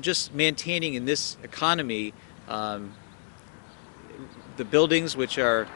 Just maintaining in this economy um, the buildings, which are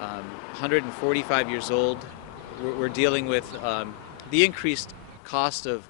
um, 145 years old, we're, we're dealing with um, the increased cost of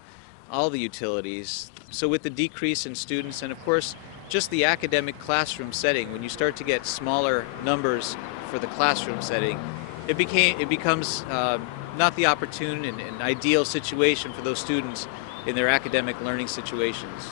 all the utilities. So with the decrease in students and of course just the academic classroom setting, when you start to get smaller numbers for the classroom setting, it became it becomes uh, not the opportune and, and ideal situation for those students in their academic learning situations.